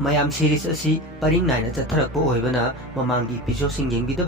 मैं सीरीज़ परी नाइन चथरप होना ममान एपीसोड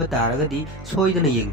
तारोदन ये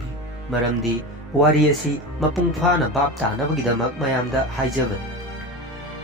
मरमी वारी असी मपूा पाप तानदम मैम हाईब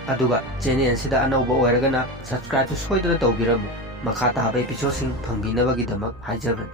चेनेल अनौबना सब्सक्राइब सोदन तौरमु मखा ताब एपीसोड फंगीनबीदम हाईबी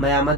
मैम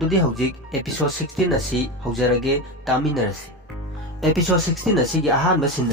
एपीसोड सिक्सटीन अभी हौजरगे तामीनरसी एपीसोड सिक्सटीन अहम सिंह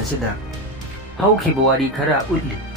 वारी खरा उली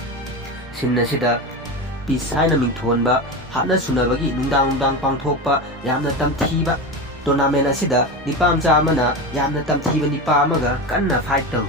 sin asida पिसाइन मिथोन हाटन सूनबी पाथोप तमथीब टोर्नामेंट निपामचा तमथीब निपाम कन्न फाइट तौ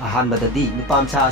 अहानबदी निपामचा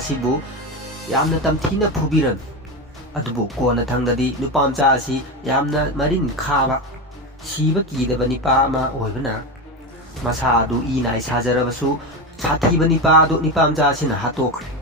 तमथीन फूबीरम अदुबु कोन थंगदी निपामचा मरीन खाब सीब कीदब निपाम ओइबना मसा अदु ई नाइ साजरबसु साथीब निपा अदु निपामचा हाटोखरे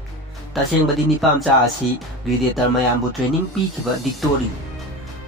ग्रेडिएटर मयामबु ट्रेनिंग पीखिबा डिक्टोरी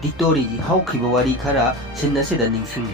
डिक्टोरी की हौखिबा वारी खरा सिन्नसिदा निंगसिंग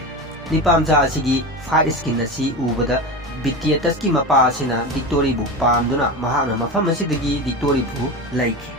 निपामचा असिगी फाइट स्किन असी उबदा बिटियतस की मपा असिना डिक्टोरी बु पामदुना महाना मफम असिदगी डिक्टोरी बु लाइखि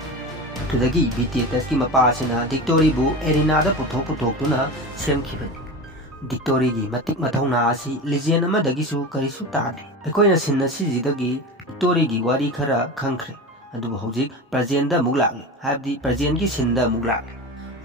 अतुदगी बिटियतस की मपा असिना डिक्टोरी बु एरिनादा पुथोक पुथोकतुना सेमखिबनी डिक्टोरी की मतिक मथौना असी लिजेन अमदगिसु करिसु तादे अखोइना सिन्ना सिजिदगी डिक्टोरी की वारी खरा खंखरे ꯑꯗꯨꯕꯨ ꯍꯧꯖꯤꯛ ꯄ꯭ꯔꯖꯦꯟꯗ ꯑꯃꯨꯛ ꯂꯥꯛꯂꯤ ꯍꯥꯏꯕꯗꯤ ꯄ꯭ꯔꯖꯦꯟꯒꯤ ꯁꯤꯟꯗ ꯑꯃꯨꯛ ꯂꯥꯛꯂꯤ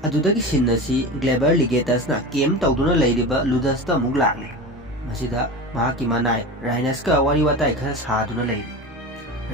ꯑꯗꯨꯗꯒꯤ ꯁꯤꯟ ꯑꯁꯤ ꯒ꯭ꯂꯦꯕꯔ ꯂꯤꯒꯦꯇꯁꯅ ꯀꯦꯝ ꯇꯧꯗꯨꯅ ꯂꯩꯔꯤꯕ ꯂꯨꯗꯁꯇ ꯑꯃꯨꯛ ꯂꯥꯛꯂꯤ ꯃꯁꯤꯗ ꯃꯍꯥꯛꯀꯤ ꯃꯅꯥꯏ ꯔꯥꯏꯅꯁꯀ ꯋꯥꯔꯤ ꯋꯥꯇꯥꯏ ꯈꯔ ꯁꯥꯗꯨꯅ ꯂꯩꯔꯤ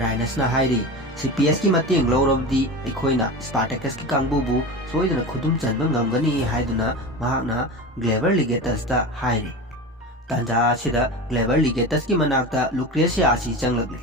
ꯔꯥꯏꯅꯁꯅ ꯍꯥꯏꯔꯤ ꯁꯤ ꯄꯤ ꯑꯦꯁꯀꯤ ꯃꯇꯦꯡ ꯂꯧꯔꯕꯗꯤ ꯑꯩꯈꯣꯏꯅ ꯁ꯭ꯄꯥꯔꯇꯦꯀꯁꯀꯤ ꯀꯥꯡꯕꯨꯕꯨ ꯁꯣꯏꯗꯅ ꯈꯨꯗꯨꯝ ꯆꯟꯕ ꯉꯝꯒꯅꯤ ꯍꯥꯏꯗꯨꯅ ꯃꯍꯥꯛꯅ ꯒ꯭ꯂꯦꯕꯔ ꯂꯤꯒꯦꯇꯁꯇ ꯍꯥꯏꯔꯤ ꯇꯥꯟꯖꯥ ꯑꯁꯤꯗ ꯒ꯭ꯂꯦꯕꯔ ꯂꯤꯒꯦꯇꯁꯀꯤ ꯃꯅꯥꯛꯇ ꯂꯨꯀ꯭ꯔꯦꯁꯤꯌꯥ ꯑꯁꯤ ꯆꯪꯂꯛꯂꯤ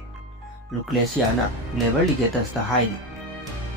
ꯂꯨꯀ꯭ꯂꯦꯁꯤꯌꯥꯅ ꯒ꯭ꯂꯦꯕꯔ ꯂꯤꯒꯦꯇꯁꯇ ꯍꯥꯏꯔꯤ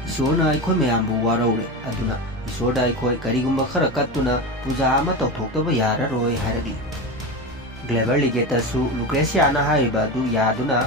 ꯏꯁꯣꯔꯅ ꯑꯩꯈꯣꯏ ꯃꯌꯥꯝꯕꯨ ꯋꯥꯔꯧꯔꯦ ꯑꯗꯨꯅ ꯏꯁꯣꯔꯗ ꯑꯩꯈꯣꯏ ꯀꯔꯤꯒꯨꯝꯕ ꯈꯔ ꯀꯠꯇꯨꯅ ꯄꯨꯖꯥ ꯑꯃ ꯇꯧꯊꯣꯛꯇꯕ ꯌꯥꯔꯔꯣꯏ ꯍꯥꯏꯔꯛꯂꯤ ꯒ꯭ꯂꯦꯕꯔ ꯂꯤꯒꯦꯇꯁꯁꯨ ꯂꯨꯀ꯭ꯔꯦꯁꯤꯌꯥꯅ ꯍꯥꯏꯔꯤꯕ ꯑꯗꯨ ꯌꯥꯗꯨꯅ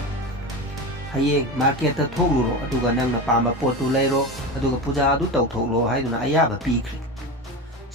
ꯍꯌꯦꯡ ꯃꯥꯔꯀꯦꯠꯇ ꯊꯣꯛꯂꯨꯔꯣ ꯑꯗꯨꯒ ꯅꯪꯅ ꯄꯥꯝꯕ ꯄꯣꯠꯇꯨ ꯂꯩꯔꯣ ꯑꯗꯨꯒ ꯄꯨꯖꯥ ꯑꯗꯨ ꯇꯧꯊꯣꯛꯂꯣ ꯍꯥꯏꯗꯨꯅ ꯑꯌꯥꯕ ꯄꯤꯈ꯭ꯔꯦ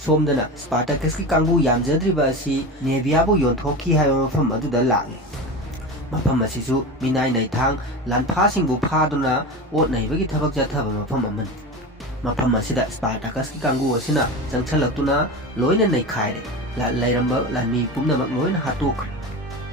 ꯁꯣꯝꯗꯅ ꯁ꯭ꯄꯥꯔꯇꯀꯁꯀꯤ ꯀꯥꯡꯕꯨ ꯌꯥꯝꯖꯗ꯭ꯔꯤꯕ ꯑꯁꯤ ꯅꯦꯚꯤꯌꯥꯕꯨ ꯌꯣꯟꯊꯣꯛꯈꯤ ꯍꯥꯏꯕ ꯃꯐꯝ ꯑꯗꯨꯗ ꯂꯥꯛꯂꯤ ꯃꯐꯝ ꯑꯁꯤꯁꯨ ꯃꯤꯅꯥꯏ ꯅꯩꯊꯥꯡ ꯂꯥꯟꯐꯥꯁꯤꯡꯕꯨ ꯐꯥꯗꯨꯅ ꯑꯣꯠ ꯅꯩꯕꯒꯤ ꯊꯕꯛ ꯆꯠꯊꯕ ꯃꯐꯝ ꯑꯃꯅꯤ ꯃꯐꯝ ꯑꯁꯤꯗ ꯁ꯭ꯄꯥꯔꯇꯥꯀꯁꯀꯤ ꯀꯥꯡꯕꯨ ꯑꯁꯤꯅ ꯆꯪꯁꯜꯂꯛꯇꯨꯅ ꯂꯣꯏꯅ ꯅꯩꯈꯥꯏꯔꯦ ꯂꯩꯔꯝꯕ ꯂꯥꯟꯃꯤ ꯄꯨꯝꯅꯃꯛ ꯂꯣꯏꯅ ꯍꯥꯠꯇꯣꯛꯈ꯭ꯔꯦ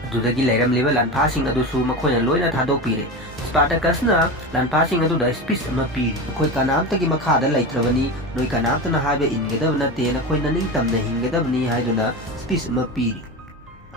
ꯑꯗꯨꯗꯒꯤ ꯂꯩꯔꯝꯂꯤꯕ ꯂꯥꯟꯐꯥꯁꯤꯡ ꯑꯗꯨꯁꯨ ꯃꯈꯣꯏꯅ ꯂꯣꯏꯅ ꯊꯥꯗꯣꯛꯄꯤꯔꯦ ꯁ꯭ꯄꯥꯔꯇꯀꯁꯅ ꯂꯥꯟꯐꯥꯁꯤꯡ ꯑꯗꯨꯗ ꯁ꯭ꯄꯤꯆ ꯑꯃ ꯄꯤꯔꯤ ꯑꯩꯈꯣꯏ ꯀꯅꯥꯝꯇꯒꯤ ꯃꯈꯥꯗ ꯂꯩꯇ꯭ꯔꯕꯅꯤ ꯅꯣꯏ ꯀꯅꯥꯝꯇꯅ ꯍꯥꯏꯕ ꯏꯟꯒꯗꯕ ꯅꯠꯇꯦ ꯅꯈꯣꯏ ꯅꯅꯤꯡꯇꯝꯅ ꯍꯤꯡꯒꯗꯕꯅꯤ ꯍꯥꯏꯗꯨꯅ ꯁ꯭ꯄꯤꯆ ꯑꯃ ꯄꯤꯔꯤ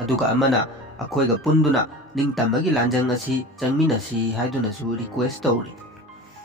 ꯑꯗꯨꯒ ꯑꯃꯅ ꯑꯩꯈꯣꯏꯒ ꯄꯨꯟꯗꯨꯅ ꯅꯤꯡꯇꯝꯕꯒꯤ ꯂꯥꯟꯖꯪ ꯑꯁꯤ ꯆꯪꯃꯤꯟꯅꯁꯤ ꯍꯥꯏꯗꯨꯅꯁꯨ ꯔꯤꯀ꯭ꯋꯦꯁ ꯇꯧꯔꯤ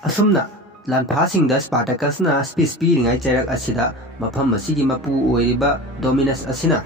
ꯑꯁꯨꯝꯅ ꯂꯥꯟꯐꯥꯁꯤꯡꯗ ꯁ꯭ꯄꯥꯔꯇꯀꯁꯅ ꯁ꯭ꯄꯤꯆ ꯄꯤꯔꯤꯉꯩ ꯆꯩꯔꯛ ꯑꯁꯤꯗ ꯃꯐꯝ ꯑꯁꯤꯒꯤ ꯃꯄꯨ ꯑꯣꯏꯔꯤꯕ ꯗꯣꯃꯤꯅꯁ ꯑꯁꯤꯅ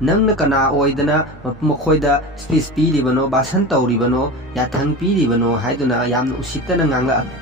ꯅꯪꯅ ꯀꯅꯥ ꯑꯣꯏꯗꯅ ꯃꯈꯣꯏꯗ ꯁ꯭ꯄꯤꯆ ꯄꯤꯔꯤꯕꯅꯣ ꯕꯥꯁꯟ ꯇꯧꯔꯤꯕꯅꯣ ꯌꯥꯊꯪ ꯄꯤꯔꯤꯕꯅꯣ ꯍꯥꯏꯗꯨꯅ ꯌꯥꯝꯅ ꯎꯁꯤꯠꯇꯅ ꯉꯥꯡꯂꯛꯑꯝꯃꯤ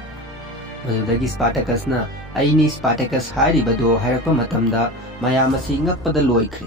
ꯃꯗꯨꯗꯒꯤ ꯁ꯭ꯄꯥꯔꯇꯀꯁꯅ ꯑꯩꯅꯤ ꯁ꯭ꯄꯥꯔꯇꯀꯁ ꯍꯥꯏꯔꯤꯕꯗꯣ ꯍꯥꯏꯔꯛꯄ ꯃꯇꯝꯗ ꯃꯌꯥꯝ ꯑꯁꯤ ꯉꯛꯄꯗ ꯂꯣꯏꯈ꯭ꯔꯦ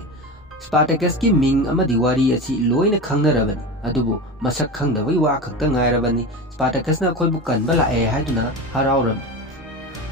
ꯁ꯭ꯄꯥꯔꯇꯦꯀꯁꯀꯤ ꯃꯤꯡ ꯑꯃꯗꯤ ꯋꯥꯔꯤ ꯑꯁꯤ ꯂꯣꯏꯅ ꯈꯪꯅꯔꯕꯅꯤ ꯑꯗꯨꯕꯨ ꯃꯁꯛ ꯈꯪꯗꯕꯒꯤ ꯋꯥ ꯈꯛꯇ ꯉꯥꯏꯔꯕꯅꯤ ꯁ꯭ꯄꯥꯔꯇꯦꯀꯁꯅ ꯑꯩꯈꯣꯏꯕꯨ ꯀꯟꯕ ꯂꯥꯛꯑꯦ ꯍꯥꯏꯗꯨꯅ ꯍꯔꯥꯎꯔꯝꯃꯤ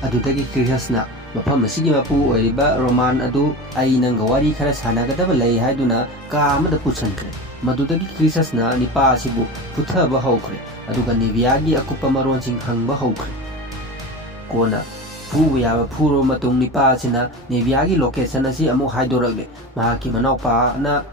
ꯑꯗꯨꯗꯒꯤ ꯀ꯭ꯔꯤꯁꯁꯅ ꯃꯐꯝ ꯑꯁꯤꯒꯤ ꯃꯄꯨ ꯑꯣꯏꯔꯤꯕ ꯔꯣꯃꯥꯟ ꯑꯗꯨ ꯑꯩ ꯅꯪꯒ ꯋꯥꯔꯤ ꯈꯔ ꯁꯥꯟꯅꯒꯗꯕ ꯂꯩ ꯍꯥꯏꯗꯨꯅ ꯀꯥ ꯑꯃꯗ ꯄꯨꯁꯤꯟꯈ꯭ꯔꯦ ꯃꯗꯨꯗꯒꯤ ꯀ꯭ꯔꯤꯁꯁꯅ ꯅꯤꯄꯥ ꯑꯁꯤꯕꯨ ꯐꯨꯊꯕ ꯍꯧꯈ꯭ꯔꯦ ꯑꯗꯨꯒ ꯅꯤꯕꯤꯌꯥꯒꯤ ꯑꯀꯨꯞꯄ ꯃꯔꯣꯟꯁꯤꯡ ꯍꯪꯕ ꯍꯧꯈ꯭ꯔꯦ ꯀꯣꯟꯅ ꯐꯨꯕ ꯌꯥꯕ ꯐꯨꯔꯕ ꯃꯇꯨꯡ ꯅꯤꯄꯥ ꯑꯁꯤꯅ ꯅꯦꯚꯤꯌꯥꯒꯤ ꯂꯣꯀꯦꯁꯟ ꯑꯁꯤ ꯑꯃꯨꯛ ꯍꯥꯏꯗꯣꯔꯛꯂꯦ ꯃꯍꯥꯛꯀꯤ ꯃꯅꯥꯎꯄꯥꯅ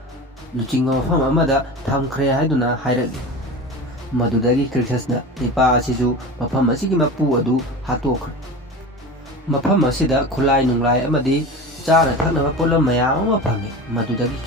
ꯂꯨꯆꯤꯡꯕ ꯃꯐꯝ ꯑꯃꯗ ꯊꯝꯈ꯭ꯔꯦ ꯍꯥꯏꯗꯨꯅ ꯍꯥꯏꯔꯛꯂꯤ ꯃꯗꯨꯗꯒꯤ ꯀ꯭ꯔꯤꯁꯁꯅ ꯅꯤꯄꯥ ꯑꯁꯤꯁꯨ ꯃꯐꯝ ꯑꯁꯤꯒꯤ ꯃꯄꯨ ꯑꯗꯨ ꯍꯥꯠꯇꯣꯛꯈ꯭ꯔꯦ ꯃꯐꯝ ꯑꯁꯤꯗ ꯈꯨꯠꯂꯥꯏ ꯅꯨꯡꯂꯥꯏ ꯑꯃꯗꯤ ꯆꯥꯅ ꯊꯛꯅꯕ ꯄꯣꯠꯂꯝ ꯃꯌꯥꯝ ꯑꯃ ꯐꯪꯉꯤ ꯃꯗꯨꯗꯒꯤ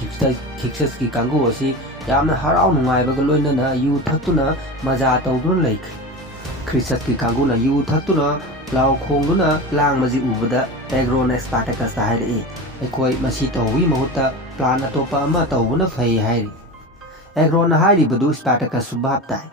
ꯈꯤꯛꯁꯁꯀꯤ ꯀꯥꯡꯕꯨ ꯑꯁꯤ ꯌꯥꯝꯅ ꯍꯔꯥꯎ ꯅꯨꯡꯉꯥꯏꯕꯒ ꯂꯣꯏꯅꯅ ꯌꯨ ꯊꯛꯇꯨꯅ ꯃꯖꯥ ꯇꯧꯗꯨꯅ ꯂꯩꯈ꯭ꯔꯦ ꯈ꯭ꯔꯤꯁꯠꯀꯤ ꯀꯥꯡꯕꯨꯅ ꯌꯨ ꯊꯛꯇꯨꯅ ꯂꯥꯎ ꯈꯣꯡꯗꯨꯅ ꯂꯥꯡꯕꯁꯤ ꯎꯕꯗ ꯑꯦꯒ꯭ꯔꯣꯅ ꯁ꯭ꯄꯥꯔꯇꯀꯁꯇ ꯍꯥꯏꯔꯛꯏ ꯑꯩꯈꯣꯏ ꯃꯁꯤ ꯇꯧꯕꯒꯤ ꯃꯍꯨꯠꯇ ꯄ꯭ꯂꯥꯟ ꯑꯇꯣꯞꯄ ꯑꯃ ꯇꯧꯕꯅ ꯐꯩ ꯍꯥꯏꯔꯤ ꯑꯦꯒ꯭ꯔꯣꯅ ꯍꯥꯏꯔꯤꯕꯗꯨ ꯁ꯭ꯄꯥꯔꯇꯀꯁꯁꯨ ꯚꯥꯞ ꯇꯥꯏ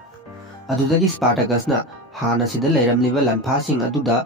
ꯑꯗꯨꯗꯒꯤ ꯁ꯭ꯄꯥꯔꯇꯀꯁꯅ ꯍꯥꯟꯅ ꯁꯤꯗ ꯂꯩꯔꯝꯂꯤꯕ ꯂꯥꯟꯐꯥꯁꯤꯡ ꯑꯗꯨꯗ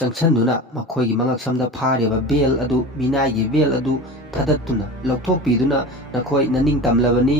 ꯆꯪꯁꯟꯗꯨꯅ ꯃꯈꯣꯏꯒꯤ ꯃꯉꯛꯁꯝꯗ ꯐꯥꯔꯤꯕ ꯕꯦꯜ ꯑꯗꯨ ꯃꯤꯅꯥꯏꯒꯤ ꯕꯦꯜ ꯑꯗꯨ ꯊꯗꯠꯇꯨꯅ ꯂꯧꯊꯣꯛꯄꯤꯗꯨꯅ ꯅꯈꯣꯏ ꯅꯅꯤꯡ ꯇꯝꯂꯕꯅꯤ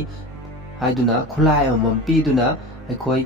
ꯍꯥꯏꯗꯨꯅ ꯈꯨꯠꯂꯥꯏ ꯑꯃꯃꯝ ꯄꯤꯗꯨꯅ ꯑꯩꯈꯣꯏ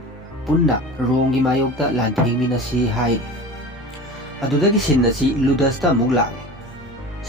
ꯄꯨꯟꯅ ꯔꯣꯝꯒꯤ ꯃꯥꯌꯣꯛꯇ ꯂꯥꯟꯊꯦꯡꯃꯤꯟꯅꯁꯤ ꯍꯥꯏꯔꯤ अदुदगी सिन्नसी लुदस्ता मुग लागे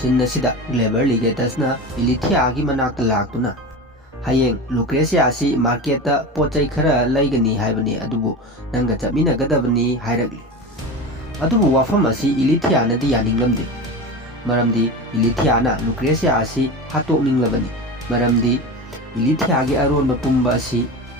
लिगेटस ग्लेबर लिगेटसना इलिथियागी मनाक लाकतुना हायेंग लुक्रेसियासी मार्केटता पोचै खरा लैगनी हाइबनी अदुबु नंगा चमिनगदबनी हाइरगली अदुबु वाफम असी इलिथियानदी यानिंगलमदी मरमदी इलिथियाना लुक्रेसियासी हातोनिंगलबनी मरमदी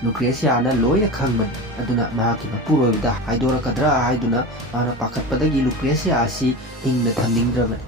ꯃꯔꯝꯗꯤ ꯏꯂꯤꯊꯤꯌꯥꯒꯤ ꯑꯔꯣꯟꯕ ꯄꯨꯝꯕ ꯑꯁꯤ ꯂꯨꯀ꯭ꯔꯦꯁꯤꯌꯥꯅ ꯂꯣꯏꯅ ꯈꯪꯕꯅꯤ ꯑꯗꯨꯅ ꯃꯍꯥꯛꯀꯤ ꯃꯄꯨꯔꯣꯏꯕꯗ ꯍꯥꯏꯗꯣꯔꯛꯀꯗ꯭ꯔꯥ ꯍꯥꯏꯗꯨꯅ ꯃꯥꯅ ꯄꯥꯈꯠꯄꯗꯒꯤ ꯂꯨꯀ꯭ꯔꯦꯁꯤꯌꯥ ꯑꯁꯤ ꯍꯤꯡꯅ ꯊꯝꯅꯤꯡꯗ꯭ꯔꯕꯅꯤ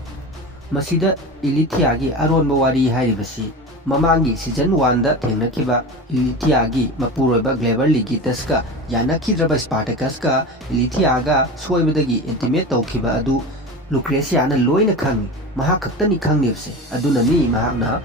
ꯃꯁꯤꯗ ꯏꯂꯤꯊꯤꯌꯥꯒꯤ ꯑꯔꯣꯟꯕ ꯋꯥꯔꯤ ꯍꯥꯏꯔꯤꯕꯁꯤ ꯃꯃꯥꯡꯒꯤ ꯁꯤꯖꯟ ꯋꯥꯟꯗ ꯊꯦꯡꯅꯈꯤꯕ ꯏꯂꯤꯊꯤꯌꯥꯒꯤ ꯃꯄꯨꯔꯣꯏꯕ ꯒ꯭ꯂꯦꯕꯔ ꯂꯤꯒꯤꯇꯁꯀ ꯌꯥꯅꯈꯤꯗ꯭ꯔꯕ ꯁ꯭ꯄꯥꯔꯇꯦꯀꯁꯀ ꯏꯂꯤꯊꯤꯌꯥꯒ ꯁꯣꯏꯕꯗꯒꯤ ꯏꯟꯇꯤꯃꯦꯠ ꯇꯧꯈꯤꯕ ꯑꯗꯨ ꯂꯨꯀ꯭ꯔꯦꯁꯤꯌꯥꯅ ꯂꯣꯏꯅ ꯈꯪꯉꯤ ꯃꯍꯥꯛ ꯈꯛꯇꯅꯤ ꯈꯪꯂꯤꯕꯁꯦ ꯑꯗꯨꯅꯅꯤ ꯃꯍꯥꯛꯅ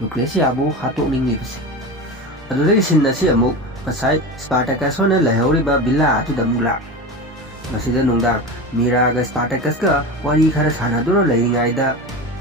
ꯂꯨꯀ꯭ꯔꯦꯁꯤꯌꯥꯕꯨ ꯍꯥꯠꯇꯣꯛꯅꯤꯡꯂꯤꯕꯁꯦ ꯑꯗꯨꯗꯒꯤ ꯁꯤꯟ ꯑꯁꯤ ꯑꯃꯨꯛ ꯉꯁꯥꯏ ꯁ꯭ꯄꯥꯔꯇꯦꯀꯁ ꯍꯣꯏꯅ ꯂꯩꯍꯧꯔꯤꯕ ꯚꯤꯂꯥ ꯑꯗꯨꯗ ꯑꯃꯨꯛ ꯂꯥꯛ ꯃꯁꯤꯗ ꯅꯨꯡꯗꯥꯡ ꯃꯤꯔꯥꯒ ꯁ꯭ꯄꯥꯔꯇꯦꯀꯁꯀ ꯋꯥꯔꯤ ꯈꯔ ꯁꯥꯟꯅꯗꯨꯅ ꯂꯩꯔꯤꯉꯩꯗ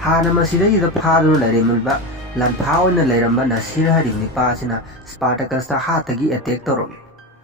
ꯍꯥꯟꯅ ꯃꯁꯤꯗꯩꯗ ꯐꯥꯗꯨꯅ ꯂꯩꯔꯝꯂꯤꯕ ꯂꯥꯟꯐꯥ ꯑꯣꯏꯅ ꯂꯩꯔꯝꯕ ꯅꯁꯤꯔ ꯍꯥꯏꯔꯤꯕ ꯅꯤꯄꯥ ꯑꯁꯤꯅ ꯁ꯭ꯄꯥꯔꯇꯦꯀꯁꯇ ꯍꯥꯠꯇꯒꯤ ꯑꯦꯇꯦꯛ ꯇꯧꯔꯛꯏ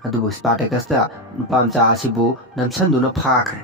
ꯑꯗꯨꯕꯨ ꯁ꯭ꯄꯥꯔꯇꯦꯀꯁꯇ ꯅꯨꯄꯥꯃꯆꯥ ꯑꯁꯤꯕꯨ ꯅꯝꯁꯟꯗꯨꯅ ꯐꯥꯈ꯭ꯔꯦ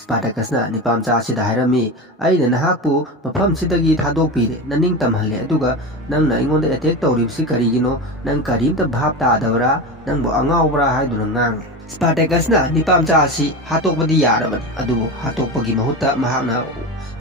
ꯁ꯭ꯄꯥꯔꯇꯀꯁꯅ ꯅꯤꯄꯥꯝꯆꯥꯁꯤꯗ ꯍꯥꯏꯔꯝꯃꯤ ꯑꯩꯅ ꯅꯍꯥꯛꯄꯨ ꯃꯐꯝꯁꯤꯗꯒꯤ ꯊꯥꯗꯣꯛꯄꯤꯔꯦ ꯅꯅꯤꯡ ꯇꯝꯍꯜꯂꯦ ꯑꯗꯨꯒ ꯅꯪꯅ ꯑꯩꯉꯣꯟꯗ ꯑꯦꯇꯦꯛ ꯇꯧꯔꯤꯕꯁꯤ ꯀꯔꯤꯒꯤꯅꯣ ꯅꯪ ꯀꯔꯤꯝꯇ ꯚꯥꯞ ꯇꯥꯗꯕ꯭ꯔꯥ ꯅꯪꯕꯨ ꯑꯉꯥꯎꯕ꯭ꯔꯥ ꯍꯥꯏꯗꯨꯅ ꯉꯥꯡꯉꯤ ꯁ꯭ꯄꯥꯔꯇꯦꯀꯁꯅ ꯅꯤꯄꯥꯝꯆꯥ ꯑꯁꯤ ꯍꯥꯠꯇꯣꯛꯄꯗꯤ ꯌꯥꯔꯕꯅꯤ ꯑꯗꯨꯕꯨ ꯍꯥꯠꯇꯣꯛꯄꯒꯤ ꯃꯍꯨꯠꯇ ꯃꯍꯥꯛꯅ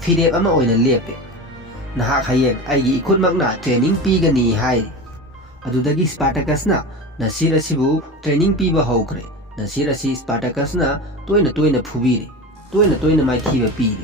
ꯐꯤꯔꯦꯞ ꯑꯃ ꯑꯣꯏꯅ ꯂꯦꯞꯄꯦ ꯅꯍꯥꯛ ꯍꯌꯦꯡ ꯑꯩꯒꯤ ꯏꯈꯨꯠꯃꯛꯅ ꯇ꯭ꯔꯦꯅꯤꯡ ꯄꯤꯒꯅꯤ ꯍꯥꯏ ꯑꯗꯨꯗꯒꯤ ꯁ꯭ꯄꯥꯔꯇꯦꯀꯁꯅ ꯅꯁꯤꯔ ꯑꯁꯤꯕꯨ ꯇ꯭ꯔꯦꯅꯤꯡ ꯄꯤꯕ ꯍꯧꯈ꯭ꯔꯦ ꯅꯁꯤꯔ ꯑꯁꯤ ꯁ꯭ꯄꯥꯔꯇꯦꯀꯁꯅ ꯇꯣꯏꯅ ꯇꯣꯏꯅ ꯐꯨꯕꯤꯔꯤ ꯇꯣꯏꯅ ꯇꯣꯏꯅ ꯃꯥꯏꯊꯤꯕ ꯄꯤꯔꯤ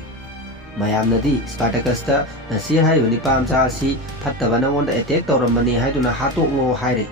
ꯃꯌꯥꯝꯅꯗꯤ ꯁ꯭ꯄꯥꯔꯇꯀꯁꯇ ꯅꯁꯤꯔ ꯍꯥꯏꯔꯤꯕ ꯅꯤꯄꯥꯃꯆꯥ ꯑꯁꯤ ꯐꯠꯇꯕ ꯅꯉꯣꯟꯗ ꯑꯦꯇꯦꯛ ꯇꯧꯔꯝꯕꯅꯤ ꯍꯥꯏꯗꯨꯅ ꯍꯥꯠꯇꯣꯛꯂꯣ ꯍꯥꯏꯔꯦ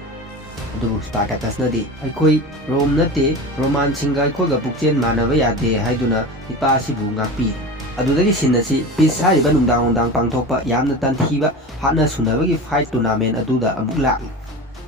ꯑꯗꯨꯕꯨ ꯁ꯭ꯄꯥꯔꯇꯀꯁꯅꯗꯤ ꯑꯩꯈꯣꯏ ꯔꯣꯝ ꯅꯠꯇꯦ ꯔꯣꯃꯥꯟꯁꯤꯡꯒ ꯑꯩꯈꯣꯏꯒ ꯄꯨꯛꯆꯦꯜ ꯃꯥꯟꯅꯕ ꯌꯥꯗꯦ ꯍꯥꯏꯗꯨꯅ ꯅꯤꯄꯥ ꯑꯁꯤꯕꯨ ꯉꯥꯛꯄꯤꯔꯤ ꯑꯗꯨꯗꯒꯤ ꯁꯤꯟ ꯑꯁꯤ ꯄꯤꯁ ꯍꯥꯏꯔꯤꯕ ꯅꯨꯡꯗꯥꯡ ꯅꯨꯡꯗꯥꯡ ꯄꯥꯡꯊꯣꯛꯄ ꯌꯥꯝꯅ ꯇꯟꯊꯤꯕ ꯍꯥꯠꯅ ꯁꯨꯅꯕꯒꯤ ꯐꯥꯏꯠ ꯇꯣꯔꯅꯥꯃꯦꯟ ꯑꯗꯨꯗ ꯑꯃꯨꯛ ꯂꯥꯛꯏ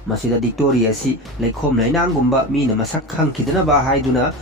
ꯃꯁꯤꯗ ꯗꯤꯛꯇꯣꯔꯤ ꯑꯁꯤ ꯂꯩꯈꯣꯝ ꯂꯩꯅꯥꯡꯒꯨꯝꯕ ꯃꯤꯅ ꯃꯁꯛ ꯈꯪꯈꯤꯗꯅꯕ ꯍꯥꯏꯗꯨꯅ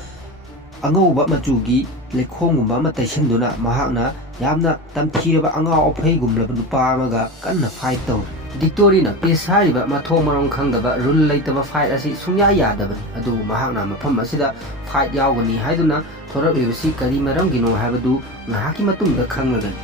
ꯑꯉꯧꯕ ꯃꯆꯨꯒꯤ ꯂꯩꯈꯣꯝꯒꯨꯝꯕ ꯑꯃ ꯇꯩꯁꯤꯟꯗꯨꯅ ꯃꯍꯥꯛꯅ ꯌꯥꯝꯅ ꯇꯝꯊꯤꯔꯕ ꯑꯉꯥꯎ ꯑꯐꯩꯒꯨꯝꯂꯕ ꯅꯨꯄꯥ ꯑꯃꯒ ꯀꯟꯅ ꯐꯥꯏꯠ ꯇꯧꯔꯤ ꯗꯤꯛꯇꯣꯔꯤꯅ ꯄꯤꯁ ꯍꯥꯏꯔꯤꯕ ꯃꯊꯣꯡ ꯃꯔꯝ ꯈꯪꯗꯕ ꯔꯨꯜ ꯂꯩꯇꯕ ꯐꯥꯏꯠ ꯑꯁꯤ ꯁꯨꯡꯌꯥ ꯌꯥꯗꯕꯅꯤ ꯑꯗꯨꯕꯨ ꯃꯍꯥꯛꯅ ꯃꯐꯝ ꯑꯁꯤꯗ ꯐꯥꯏꯠ ꯌꯥꯎꯒꯅꯤ ꯍꯥꯏꯗꯨꯅ ꯊꯣꯔꯛꯂꯤꯕꯁꯤ ꯀꯔꯤ ꯃꯔꯝꯒꯤꯅꯣ ꯍꯥꯏꯕꯗꯨ ꯉꯥꯏꯍꯥꯛꯀꯤ ꯃꯇꯨꯡꯗ ꯈꯪꯂꯒꯅꯤ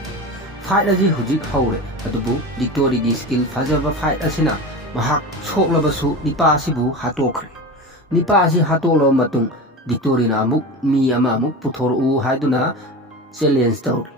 ꯐꯥꯏꯠ ꯑꯁꯤ ꯍꯧꯖꯤꯛ ꯍꯧꯔꯦ ꯑꯗꯨꯕꯨ ꯗꯤꯛꯇꯣꯔꯤꯒꯤ ꯁ꯭ꯀꯤꯜ ꯐꯖꯕ ꯐꯥꯏꯠ ꯑꯁꯤꯅ ꯃꯍꯥꯛ ꯁꯣꯛꯂꯕꯁꯨ ꯅꯤꯄꯥ ꯑꯁꯤꯕꯨ ꯍꯥꯠꯇꯣꯛꯈ꯭ꯔꯦ ꯅꯤꯄꯥ ꯑꯁꯤ ꯍꯥꯠꯇꯣꯛꯂꯕ ꯃꯇꯨꯡ ꯗꯤꯛꯇꯣꯔꯤꯅ ꯑꯃꯨꯛ ꯃꯤ ꯑꯃ ꯑꯃꯨꯛ ꯄꯨꯊꯣꯔꯛꯎ ꯍꯥꯏꯗꯨꯅ ꯆꯦꯂꯦꯟꯖ ꯇꯧꯔꯤ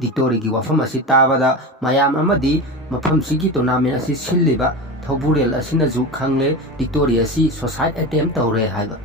ꯗꯤꯛꯇꯣꯔꯤꯒꯤ ꯋꯥꯐꯝ ꯑꯁꯤ ꯇꯥꯕꯗ ꯃꯌꯥꯝ ꯑꯃꯗꯤ ꯃꯐꯝꯁꯤꯒꯤ ꯇꯣꯔꯅꯥꯃꯦꯟ ꯑꯁꯤ ꯁꯤꯜꯂꯤꯕ ꯊꯧꯕꯨꯔꯦꯜ ꯑꯁꯤꯅꯁꯨ ꯈꯪꯂꯦ ꯗꯤꯛꯇꯣꯔꯤ ꯑꯁꯤ ꯁꯣꯁꯥꯏꯠ ꯑꯦꯇꯦꯝ ꯇꯧꯔꯦ ꯍꯥꯏꯕ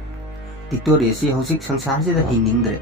ꯗꯤꯛꯇꯣꯔꯤ ꯑꯁꯤ ꯍꯧꯖꯤꯛ ꯁꯪꯁꯥꯔꯁꯤꯗ ꯍꯤꯡꯅꯤꯡꯗ꯭ꯔꯦ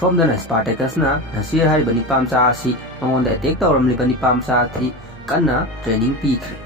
ꯁꯣꯝꯗꯅ ꯁ꯭ꯄꯥꯔꯇꯦꯀꯁꯅ ꯅꯁꯤꯔ ꯍꯥꯏꯔꯤꯕ ꯅꯤꯄꯥꯃꯆꯥ ꯑꯁꯤ ꯃꯉꯣꯟꯗ ꯑꯦꯇꯦꯛ ꯇꯧꯔꯝꯂꯤꯕ ꯅꯤꯄꯥꯃꯆꯥ ꯑꯁꯤ ꯀꯟꯅ ꯇ꯭ꯔꯦꯅꯤꯡ ꯄꯤꯈ꯭ꯔꯦ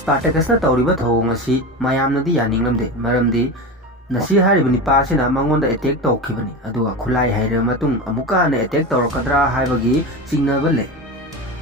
ꯁ꯭ꯄꯥꯔꯇꯦꯀꯁꯅ ꯇꯧꯔꯤꯕ ꯊꯧꯑꯣꯡ ꯑꯁꯤ ꯃꯌꯥꯝꯅꯗꯤ ꯌꯥꯅꯤꯡꯂꯝꯗꯦ ꯃꯔꯝꯗꯤ ꯅꯁꯤꯔ ꯍꯥꯏꯔꯤꯕ ꯅꯤꯄꯥ ꯑꯁꯤꯅ ꯃꯉꯣꯟꯗ ꯑꯦꯇꯦꯛ ꯇꯧꯈꯤꯕꯅꯤ ꯑꯗꯨꯒ ꯈꯨꯠꯂꯥꯏ ꯍꯩꯔꯕ ꯃꯇꯨꯡ ꯑꯃꯨꯛꯀ ꯍꯟꯅ ꯑꯦꯇꯦꯛ ꯇꯧꯔꯛꯀꯗ꯭ꯔꯥ ꯍꯥꯏꯕꯒꯤ ꯆꯤꯡꯅꯕ ꯂꯩ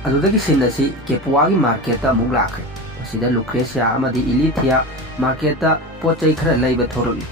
ꯑꯗꯨꯗꯒꯤ ꯁꯤꯟ ꯑꯁꯤ ꯀꯦꯄꯨꯋꯥꯒꯤ ꯃꯥꯔꯀꯦꯠꯇ ꯑꯃꯨꯛ ꯂꯥꯛꯈ꯭ꯔꯦ ꯃꯁꯤꯗ ꯂꯨꯀ꯭ꯔꯦꯁꯤꯌꯥ ꯑꯃꯗꯤ ꯏꯂꯤꯊꯤꯌꯥ ꯃꯥꯔꯀꯦꯠꯇ ꯄꯣꯠ ꯆꯩ ꯈꯔ ꯂꯩꯕ ꯊꯣꯔꯛꯏ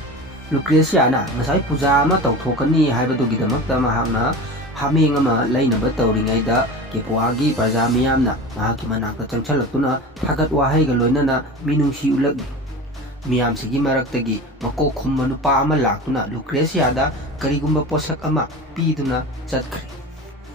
ꯂꯨꯀ꯭ꯔꯦꯁꯤꯌꯥꯅ ꯉꯁꯥꯏ ꯄꯨꯖꯥ ꯑꯃ ꯇꯧꯊꯣꯛꯀꯅꯤ ꯍꯥꯏꯕꯗꯨꯒꯤꯗꯃꯛꯇ ꯃꯍꯥꯛꯅ ꯍꯥꯃꯦꯡ ꯑꯃ ꯂꯩꯅꯕ ꯇꯧꯔꯤꯉꯩꯗ ꯀꯦꯄꯨꯋꯥꯒꯤ ꯄ꯭ꯔꯖꯥ ꯃꯤꯌꯥꯝꯅ ꯃꯍꯥꯛꯀꯤ ꯃꯅꯥꯛꯇ ꯆꯪꯁꯤꯜꯂꯛꯇꯨꯅ ꯊꯥꯒꯠ ꯋꯥꯍꯩꯒ ꯂꯣꯏꯅꯅ ꯃꯤꯅꯨꯡꯁꯤ ꯎꯠꯂꯛꯏ ꯃꯤꯌꯥꯝꯁꯤꯒꯤ ꯃꯔꯛꯇꯒꯤ ꯃꯀꯣꯛ ꯈꯨꯝꯕ ꯅꯨꯄꯥ ꯑꯃ ꯂꯥꯛꯇꯨꯅ ꯂꯨꯀ꯭ꯔꯦꯁꯤꯌꯥꯗ ꯀꯔꯤꯒꯨꯝꯕ ꯄꯣꯠꯁꯛ ꯑꯃ ꯄꯤꯗꯨꯅ ꯆꯠꯈ꯭ꯔꯦ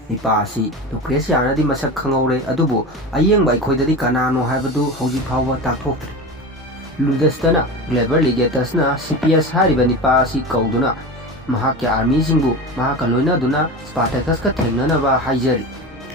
ꯅꯤꯄꯥ ꯑꯁꯤ ꯂꯨꯀ꯭ꯔꯦꯁꯤꯌꯥꯅꯗꯤ ꯃꯁꯛ ꯈꯪꯍꯧꯔꯦ ꯑꯗꯨꯕꯨ ꯑꯌꯦꯡꯕ ꯑꯩꯈꯣꯏꯗꯗꯤ ꯀꯅꯥꯅꯣ ꯍꯥꯏꯕꯗꯨ ꯍꯧꯖꯤꯛ ꯐꯥꯎꯕ ꯇꯥꯛꯊꯣꯛꯇ꯭ꯔꯤ ꯂꯨꯗꯁꯇꯅ ꯒ꯭ꯂꯦꯕꯔ ꯂꯤꯒꯦꯇꯁꯅ ꯁꯤꯄꯤꯌꯁ ꯍꯥꯏꯔꯤꯕ ꯅꯤꯄꯥ ꯑꯁꯤ ꯀꯧꯗꯨꯅ ꯃꯍꯥꯛꯀꯤ ꯑꯥꯔꯃꯤꯁꯤꯡꯕꯨ ꯃꯍꯥꯛꯀ ꯂꯣꯏꯅꯗꯨꯅ ꯁ꯭ꯄꯥꯔꯇꯦꯀꯁꯀ ꯊꯦꯡꯅꯅꯕ ꯍꯥꯏꯖꯔꯤ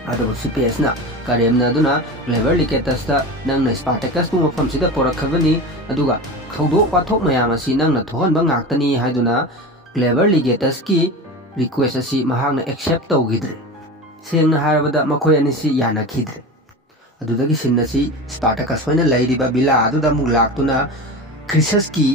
ꯑꯗꯨꯕꯨ ꯁꯤꯄꯤꯌꯁꯅ ꯀꯔꯦꯝꯅꯗꯨꯅ ꯒ꯭ꯂꯦꯕꯔ ꯂꯤꯒꯦꯇꯁꯇ ꯅꯪꯅ ꯁ꯭ꯄꯥꯔꯇꯦꯀꯁꯄꯨ ꯃꯐꯝꯁꯤꯗ ꯄꯣꯔꯛꯈꯕꯅꯤ ꯑꯗꯨꯒ ꯊꯧꯗꯣꯛ ꯋꯥꯊꯣꯛ ꯃꯌꯥꯝ ꯑꯁꯤ ꯅꯪꯅ ꯊꯣꯛꯍꯟꯕ ꯉꯥꯛꯇꯅꯤ ꯍꯥꯏꯗꯨꯅ ꯒ꯭ꯂꯦꯕꯔ ꯂꯤꯒꯦꯇꯁꯀꯤ ꯔꯤꯀ꯭ꯋꯦꯁ ꯑꯁꯤ ꯃꯍꯥꯛꯅ ꯑꯦꯛꯁꯦꯞ ꯇꯧꯈꯤꯗ꯭ꯔꯦ ꯁꯦꯡꯅ ꯍꯥꯏꯔꯕꯗ ꯃꯈꯣꯏ ꯑꯅꯤꯁꯤ ꯌꯥꯅꯈꯤꯗ꯭ꯔꯦ ꯑꯗꯨꯗꯒꯤ ꯁꯤꯟ ꯑꯁꯤ ꯁ꯭ꯄꯥꯔꯇꯀꯁ ꯍꯣꯏꯅ ꯂꯩꯔꯤꯕ ꯚꯤꯂꯥ ꯑꯗꯨꯗ ꯑꯃꯨꯛ ꯂꯥꯛꯇꯨꯅ ꯈ꯭ꯔꯤꯁꯁꯀꯤ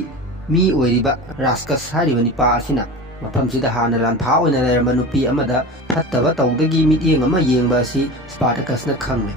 ꯃꯤ ꯑꯣꯏꯔꯤꯕ ꯔꯥꯁꯀꯁ ꯍꯥꯏꯔꯤꯕ ꯅꯤꯄꯥ ꯑꯁꯤꯅ ꯃꯐꯝꯁꯤꯗ ꯍꯥꯟꯅ ꯂꯥꯟꯐꯥ ꯑꯣꯏꯅ ꯂꯩꯔꯝꯕ ꯅꯨꯄꯤ ꯑꯃꯗ ꯐꯠꯇꯕ ꯇꯧꯗꯒꯤ ꯃꯤꯠꯌꯦꯡ ꯑꯃ ꯌꯦꯡꯕ ꯑꯁꯤ ꯁ꯭ꯄꯥꯔꯇꯀꯁꯅ ꯈꯪꯂꯦ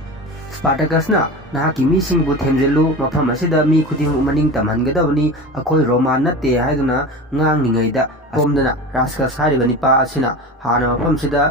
स्पार्टकसना नहाकी मीसिंगबु थेमजिल्लु मफम असिदा मी खुदिंग मनिंग तमहनगदबनी अखोई रोमान नते हायदुना ngangningayda. Asomdana राजकस हारिबा निपा असिना हाना मफमसिदा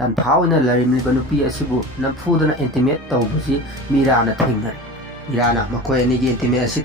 लनफावना लरिमलिबा नुपी असिबु नफुदना इंटिमेट तौबुसी मीराना थेंगनर मीराना इंटिमेट असि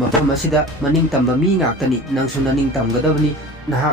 मफम असिदा मनिंग तंबा मी ngaktani nangsu naning tamgadabani नहा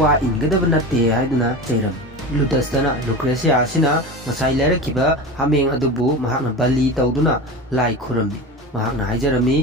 वा इनगदब नते हायदुना चैरम ꯂꯨꯇꯁꯇꯅ ꯂꯨꯀ꯭ꯔꯦꯁꯤꯌꯥ ꯑꯁꯤꯅ ꯉꯁꯥꯏ ꯂꯩꯔꯛꯈꯤꯕ ꯍꯥꯃꯦꯡ ꯑꯗꯨꯕꯨ ꯃꯍꯥꯛꯅ ꯕꯂꯤ ꯇꯧꯗꯨꯅ ꯂꯥꯏ ꯈꯨꯔꯝꯃꯤ ꯃꯍꯥꯛꯅ ꯍꯥꯏꯖꯔꯝꯃꯤ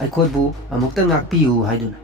ꯑꯩꯈꯣꯏꯕꯨ ꯑꯃꯨꯛꯇ ꯉꯥꯛꯄꯤꯌꯨ ꯍꯥꯏꯗꯨꯅ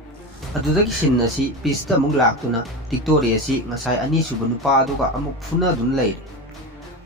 ꯑꯗꯨꯗꯒꯤ ꯁꯤꯟ ꯑꯁꯤ ꯄꯤꯁꯇ ꯑꯃꯨꯛ ꯂꯥꯛꯇꯨꯅ ꯗꯤꯛꯇꯣꯔꯤ ꯑꯁꯤ ꯉꯁꯥꯏ ꯑꯅꯤꯁꯨꯕ ꯅꯨꯄꯥ ꯑꯗꯨꯒ ꯑꯃꯨꯛ ꯐꯨꯅꯗꯨꯅ ꯂꯩꯔꯤ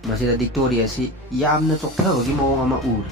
ꯃꯁꯤꯗ ꯗꯤꯛꯇꯣꯔꯤ ꯑꯁꯤ ꯌꯥꯝꯅ ꯆꯣꯛꯊꯕꯒꯤ ꯃꯑꯣꯡ ꯑꯃ ꯎꯔꯤ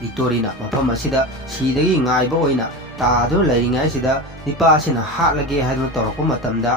ꯗꯤꯛꯇꯣꯔꯤꯅ ꯃꯐꯝ ꯑꯁꯤꯗ ꯁꯤꯗꯒꯤ ꯉꯥꯏꯕ ꯑꯣꯏꯅ ꯇꯥꯗꯨꯅ ꯂꯩꯔꯤꯉꯩꯁꯤꯗ ꯅꯤꯄꯥ ꯑꯁꯤꯅ ꯍꯥꯠꯂꯒꯦ ꯍꯥꯏꯗꯨꯅ ꯇꯧꯔꯛꯄ ꯃꯇꯝꯗ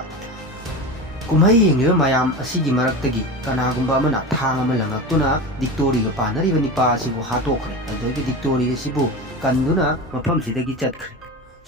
ꯀꯨꯝꯍꯩ ꯌꯦꯡꯂꯤꯕ ꯃꯌꯥꯝ ꯑꯁꯤꯒꯤ ꯃꯔꯛꯇꯒꯤ ꯀꯅꯥꯒꯨꯝꯕ ꯑꯃꯅ ꯊꯥꯡ ꯑꯃ ꯂꯪꯉꯛꯇꯨꯅ ꯗꯤꯛꯇꯣꯔꯤꯒ ꯄꯥꯟꯅꯔꯤꯕ ꯅꯤꯄꯥ ꯑꯁꯤꯕꯨ ꯍꯥꯠꯇꯣꯛꯈ꯭ꯔꯦ ꯑꯗꯨꯗꯒꯤ ꯗꯤꯛꯇꯣꯔꯤ ꯑꯁꯤꯕꯨ ꯀꯟꯗꯨꯅ ꯃꯐꯝꯁꯤꯗꯒꯤ ꯆꯠꯈ꯭ꯔꯦ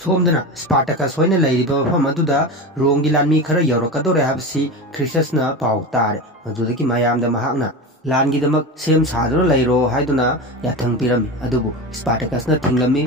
ꯁꯣꯝꯗꯅ ꯁ꯭ꯄꯥꯔꯇꯀꯁ ꯍꯣꯏꯅ ꯂꯩꯔꯤꯕ ꯃꯐꯝ ꯑꯗꯨꯗ ꯔꯣꯝꯒꯤ ꯂꯥꯟꯃꯤ ꯈꯔ ꯌꯧꯔꯛꯀꯗꯧꯔꯦ ꯍꯥꯏꯕꯁꯤ ꯈ꯭ꯔꯤꯁꯁꯅ ꯄꯥꯎ ꯇꯥꯔꯦ ꯃꯗꯨꯗꯒꯤ ꯃꯌꯥꯝꯗ ꯃꯍꯥꯛꯅ ꯂꯥꯟꯒꯤꯗꯃꯛ ꯁꯦꯝ ꯁꯥꯗꯨꯅ ꯂꯩꯔꯣ ꯍꯥꯏꯗꯨꯅ ꯌꯥꯊꯪ ꯄꯤꯔꯝꯃꯤ ꯑꯗꯨꯕꯨ ꯁ꯭ꯄꯥꯔꯇꯀꯁꯅ ꯊꯤꯡꯂꯝꯃꯤ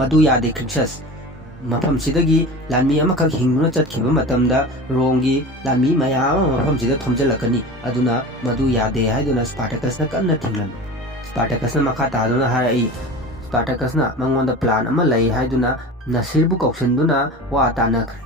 ꯃꯗꯨ ꯌꯥꯗꯦ ꯈ꯭ꯔꯤꯁꯁ ꯃꯐꯝꯁꯤꯗꯒꯤ ꯂꯥꯟꯃꯤ ꯑꯃꯈꯛ ꯍꯤꯡꯗꯨꯅ ꯆꯠꯈꯤꯕ ꯃꯇꯝꯗ ꯔꯣꯝꯒꯤ ꯂꯥꯟꯃꯤ ꯃꯌꯥꯝ ꯑꯃ ꯃꯐꯝꯁꯤꯗ ꯊꯣꯝꯖꯤꯜꯂꯛꯀꯅꯤ ꯑꯗꯨꯅ ꯃꯗꯨ ꯌꯥꯗꯦ ꯍꯥꯏꯗꯨꯅ ꯁ꯭ꯄꯥꯔꯇꯀꯁꯅ ꯀꯟꯅ ꯊꯤꯡꯂꯝꯃꯤ ꯁ꯭ꯄꯥꯔꯇꯀꯁꯅ ꯃꯈꯥ ꯇꯥꯗꯨꯅ ꯍꯥꯏꯔꯛꯏ ꯁ꯭ꯄꯥꯔꯇꯀꯁꯅ ꯃꯉꯣꯟꯗ ꯄ꯭ꯂꯥꯟ ꯑꯃ ꯂꯩ ꯍꯥꯏꯗꯨꯅ ꯅꯁꯤꯔꯕꯨ ꯀꯧꯁꯤꯟꯗꯨꯅ ꯋꯥ ꯇꯥꯟꯅꯈ꯭ꯔꯦ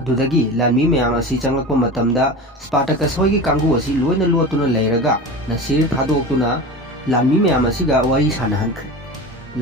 ꯑꯗꯨꯗꯒꯤ ꯂꯥꯟꯃꯤ ꯃꯌꯥꯝ ꯑꯁꯤ ꯆꯪꯂꯛꯄ ꯃꯇꯝꯗ ꯁ꯭ꯄꯥꯔꯇꯀꯁ ꯍꯣꯏꯒꯤ ꯀꯥꯡꯕꯨ ꯑꯁꯤ ꯂꯣꯏꯅ ꯂꯣꯠꯇꯨꯅ ꯂꯩꯔꯒ ꯅꯁꯤꯔ ꯊꯥꯗꯣꯛꯇꯨꯅ ꯂꯥꯟꯃꯤ ꯃꯌꯥꯝ ꯑꯁꯤꯒ ꯋꯥꯔꯤ ꯁꯥꯟꯅꯍꯟꯈ꯭ꯔꯦ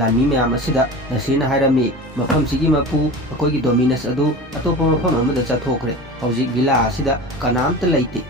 ꯂꯥꯟꯃꯤ ꯃꯌꯥꯝ ꯑꯁꯤꯗ ꯅꯁꯤꯔꯅ ꯍꯥꯏꯔꯝꯃꯤ ꯃꯐꯝꯁꯤꯒꯤ ꯃꯄꯨ ꯑꯩꯈꯣꯏꯒꯤ ꯗꯣꯃꯤꯅꯁ ꯑꯗꯨ ꯑꯇꯣꯞꯄ ꯃꯐꯝ ꯑꯃꯗ ꯆꯠꯊꯣꯛꯈ꯭ꯔꯦ ꯍꯧꯖꯤꯛ ꯚꯤꯂꯥ ꯑꯁꯤꯗ ꯀꯅꯥꯝꯇ ꯂꯩꯇꯦ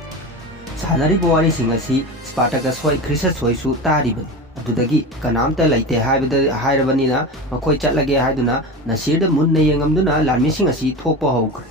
ꯁꯥꯟꯅꯔꯤꯕ ꯋꯥꯔꯤꯁꯤꯡ ꯑꯁꯤ ꯁ꯭ꯄꯥꯔꯇꯀꯁ ꯍꯣꯏ ꯈ꯭ꯔꯤꯁꯁ ꯍꯣꯏꯁꯨ ꯇꯥꯔꯤꯕꯅꯤ ꯑꯗꯨꯗꯒꯤ ꯀꯅꯥꯝꯇ ꯂꯩꯇꯦ ꯍꯥꯏꯕꯗ ꯍꯥꯏꯔꯕꯅꯤꯅ ꯃꯈꯣꯏ ꯆꯠꯂꯒꯦ ꯍꯥꯏꯗꯨꯅ ꯅꯁꯤꯔꯗ ꯃꯨꯟꯅ ꯌꯦꯡꯉꯝꯗꯨꯅ ꯂꯥꯟꯃꯤꯁꯤꯡ ꯑꯁꯤ ꯊꯣꯛꯄ ꯍꯧꯈ꯭ꯔꯦ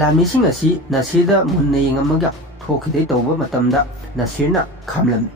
ꯂꯥꯟꯃꯤꯁꯤꯡ ꯑꯁꯤ ꯅꯁꯤꯔꯗ ꯃꯨꯟꯅ ꯌꯦꯡꯉꯝꯃꯒ ꯊꯣꯛꯈꯤꯗꯩ ꯇꯧꯕ ꯃꯇꯝꯗ ꯅꯁꯤꯔꯅ ꯈꯥꯝꯂꯝꯃꯤ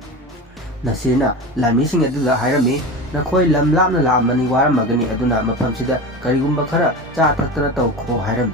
ꯅꯁꯤꯔꯅ ꯂꯥꯟꯃꯤꯁꯤꯡ ꯑꯗꯨꯗ ꯍꯥꯏꯔꯝꯃꯤ ꯅꯈꯣꯏ ꯂꯝ ꯂꯥꯞꯅ ꯂꯥꯛꯑꯝꯃꯅꯤ ꯋꯥꯔꯝꯃꯒꯅꯤ ꯑꯗꯨꯅ ꯃꯐꯝꯁꯤꯗ ꯀꯔꯤꯒꯨꯝꯕ ꯈꯔ ꯆꯥ ꯊꯛꯇꯅ ꯇꯧꯈꯣ ꯍꯥꯏꯔꯝꯃꯤ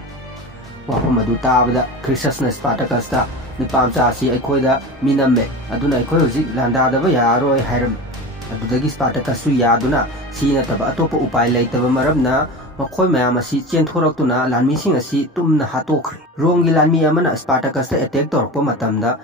ꯋꯥꯐꯝ ꯑꯗꯨ ꯇꯥꯕꯗ ꯈ꯭ꯔꯤꯁꯁꯅ ꯁ꯭ꯄꯥꯇꯀꯁꯇ ꯅꯨꯄꯥꯃꯆꯥ ꯑꯁꯤ ꯑꯩꯈꯣꯏꯗ ꯃꯤꯅꯝꯃꯦ ꯑꯗꯨꯅ ꯑꯩꯈꯣꯏ ꯍꯧꯖꯤꯛ ꯂꯥꯟꯗꯥꯗꯕ ꯌꯥꯔꯔꯣꯏ ꯍꯥꯏꯔꯝꯃꯤ ꯑꯗꯨꯗꯒꯤ ꯁ꯭ꯄꯥꯇꯀꯁꯁꯨ ꯌꯥꯗꯨꯅ ꯁꯤ ꯅꯠꯇꯕ ꯑꯇꯣꯞꯄ ꯎꯄꯥꯏ ꯂꯩꯇꯕ ꯃꯔꯝꯅ ꯃꯈꯣꯏ ꯃꯌꯥꯝ ꯑꯁꯤ ꯆꯦꯟꯊꯣꯔꯛꯇꯨꯅ ꯂꯥꯟꯃꯤꯁꯤꯡ ꯑꯁꯤ ꯇꯨꯝꯅ ꯍꯥꯠꯇꯣꯛꯈ꯭ꯔꯦ ꯔꯣꯝꯒꯤ ꯂꯥꯟꯃꯤ ꯑꯃꯅ ꯁ꯭ꯄꯥꯇꯀꯁꯇ ꯑꯦꯇꯦꯛ ꯇꯧꯔꯛꯄ ꯃꯇꯝꯗ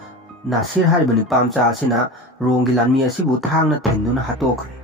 ꯅꯥꯁꯤꯔ ꯍꯥꯏꯔꯤꯕ ꯅꯨꯄꯥꯃꯆꯥ ꯑꯁꯤꯅ ꯔꯣꯝꯒꯤ ꯂꯥꯟꯃꯤ ꯑꯁꯤꯕꯨ ꯊꯥꯡꯅ ꯊꯤꯟꯗꯨꯅ ꯍꯥꯠꯇꯣꯛꯈ꯭ꯔꯦ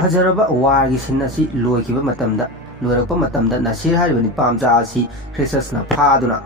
ꯐꯖꯔꯕ ꯋꯥꯔꯒꯤꯁꯤꯡ ꯑꯁꯤ ꯂꯣꯏꯈꯤꯕ ꯃꯇꯝꯗ ꯂꯣꯏꯔꯛꯄ ꯃꯇꯝꯗ ꯅꯁꯤꯔ ꯍꯥꯏꯔꯤꯕ ꯅꯤꯄꯥꯝꯆꯥ ꯑꯁꯤ ꯈ꯭ꯔꯤꯁꯇꯁꯅ ꯐꯥꯗꯨꯅ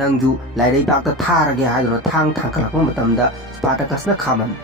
ꯅꯪꯁꯨ ꯂꯥꯏꯔꯩꯄꯥꯛꯇ ꯊꯥꯔꯒꯦ ꯍꯥꯏꯗꯨꯅ ꯊꯥꯡ ꯊꯥꯡꯀꯠꯂꯛꯄ ꯃꯇꯝꯗ ꯁ꯭ꯄꯥꯇꯀꯁꯅ ꯈꯥꯝꯃꯝꯃꯤ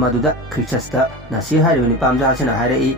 ꯃꯗꯨꯗ ꯈ꯭ꯔꯤꯁꯇꯁꯇ ꯅꯁꯤꯔ ꯍꯥꯏꯔꯤꯕ ꯅꯤꯄꯥꯝꯆꯥ ꯑꯁꯤꯅ ꯍꯥꯏꯔꯛꯏ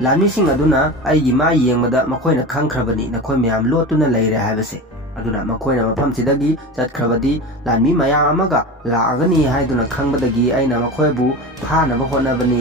ꯂꯥꯟꯃꯤꯁꯤꯡ ꯑꯗꯨꯅ ꯑꯩꯒꯤ ꯃꯥ ꯌꯦꯡꯕꯗ ꯃꯈꯣꯏꯅ ꯈꯪꯈ꯭ꯔꯕꯅꯤ ꯅꯈꯣꯏ ꯃꯌꯥꯝ ꯂꯣꯠꯇꯨꯅ ꯂꯩꯔꯦ ꯍꯥꯏꯕꯁꯦ ꯑꯗꯨꯅ ꯃꯈꯣꯏꯅ ꯃꯐꯝꯁꯤꯗꯒꯤ ꯆꯠꯈ꯭ꯔꯕꯗꯤ ꯂꯥꯟꯃꯤ ꯃꯌꯥꯝ ꯑꯃꯒ ꯂꯥꯛꯑꯒꯅꯤ ꯍꯥꯏꯗꯨꯅ ꯈꯪꯕꯗꯒꯤ ꯑꯩꯅ ꯃꯈꯣꯏꯕꯨ ꯐꯥꯅꯕ ꯍꯣꯠꯅꯕꯅꯤ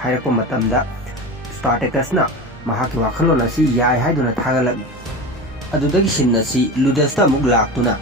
ꯍꯥꯏꯔꯛꯄ ꯃꯇꯝꯗ ꯁ꯭ꯄꯥꯔꯇꯦꯀꯁꯅ ꯃꯍꯥꯛꯀꯤ ꯋꯥꯈꯜꯂꯣꯟ ꯑꯁꯤ ꯌꯥꯏ ꯍꯥꯏꯗꯨꯅ ꯊꯥꯒꯠꯂꯛꯏ ꯑꯗꯨꯗꯒꯤ ꯁꯤꯟ ꯑꯁꯤ ꯂꯨꯗꯁꯇ ꯑꯃꯨꯛ ꯂꯥꯛꯇꯨꯅ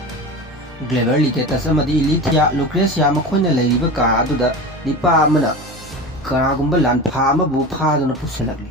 ꯒ꯭ꯂꯦꯕꯔ ꯂꯤꯀꯦꯇꯁ ꯑꯃꯗꯤ ꯏꯂꯤꯊꯤꯌꯥ ꯂꯨꯀ꯭ꯔꯦꯁꯤꯌꯥ ꯃꯈꯣꯏꯅ ꯂꯩꯔꯤꯕ ꯀꯥ ꯑꯗꯨꯗ ꯅꯤꯄꯥ ꯑꯃꯅ ꯀꯅꯥꯒꯨꯝꯕ ꯂꯥꯟꯐꯥ ꯑꯃꯕꯨ ꯐꯥꯗꯨꯅ ꯄꯨꯁꯤꯜꯂꯛꯂꯤ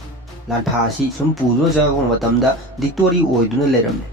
ꯂꯥꯟꯐꯥ ꯑꯁꯤ ꯁꯨꯝ ꯄꯨꯗꯨꯅ ꯆꯪꯉꯛꯄ ꯃꯇꯝꯗ ꯗꯤꯛꯇꯣꯔꯤ ꯑꯣꯏꯗꯨꯅ ꯂꯩꯔꯝꯂꯦ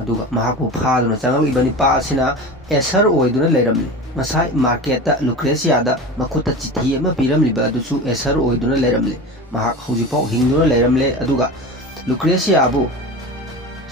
ꯑꯗꯨꯒ ꯃꯍꯥꯛꯄꯨ ꯐꯥꯗꯨꯅ ꯆꯪꯂꯛꯂꯤꯕ ꯅꯤꯄꯥ ꯑꯁꯤꯅ ꯑꯦꯁꯔ ꯑꯣꯏꯗꯨꯅ ꯂꯩꯔꯝꯂꯤ ꯉꯁꯥꯏ ꯃꯥꯔꯀꯦꯠꯇ ꯂꯨꯀ꯭ꯔꯦꯁꯤꯌꯥꯗ ꯃꯈꯨꯠꯇ ꯆꯤꯊꯤ ꯑꯃ ꯄꯤꯔꯝꯂꯤꯕ ꯑꯗꯨꯁꯨ ꯑꯦꯁꯔ ꯑꯣꯏꯗꯨꯅ ꯂꯩꯔꯝꯂꯤ ꯃꯍꯥꯛ ꯍꯧꯖꯤꯛꯐꯥꯎ ꯍꯤꯡꯗꯨꯅ ꯂꯩꯔꯝꯂꯦ ꯑꯗꯨꯒ ꯂꯨꯀ꯭ꯔꯦꯁꯤꯌꯥꯕꯨ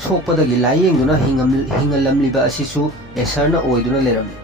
ꯁꯣꯛꯄꯗꯒꯤ ꯂꯥꯌꯦꯡꯗꯨꯅ ꯍꯤꯡꯍꯜꯂꯝꯂꯤꯕ ꯑꯁꯤꯁꯨ ꯑꯦꯁꯔꯅ ꯑꯣꯏꯗꯨꯅ ꯂꯩꯔꯝꯂꯤ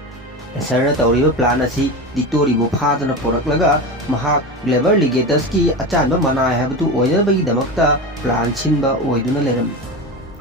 ꯑꯦꯁꯔꯅ ꯇꯧꯔꯤꯕ ꯄ꯭ꯂꯥꯟ ꯑꯁꯤ ꯗꯤꯛꯇꯣꯔꯤꯕꯨ ꯐꯥꯗꯨꯅ ꯄꯨꯔꯛꯂꯒ ꯃꯍꯥꯛ ꯒ꯭ꯂꯦꯕꯔ ꯂꯤꯒꯦꯇꯁꯀꯤ ꯑꯆꯥꯟꯕ ꯃꯅꯥꯏ ꯍꯥꯏꯕꯗꯨ ꯑꯣꯏꯅꯕꯒꯤꯗꯃꯛꯇ ꯄ꯭ꯂꯥꯟ ꯁꯤꯟꯕ ꯑꯣꯏꯗꯨꯅ ꯂꯩꯔꯝꯃꯤ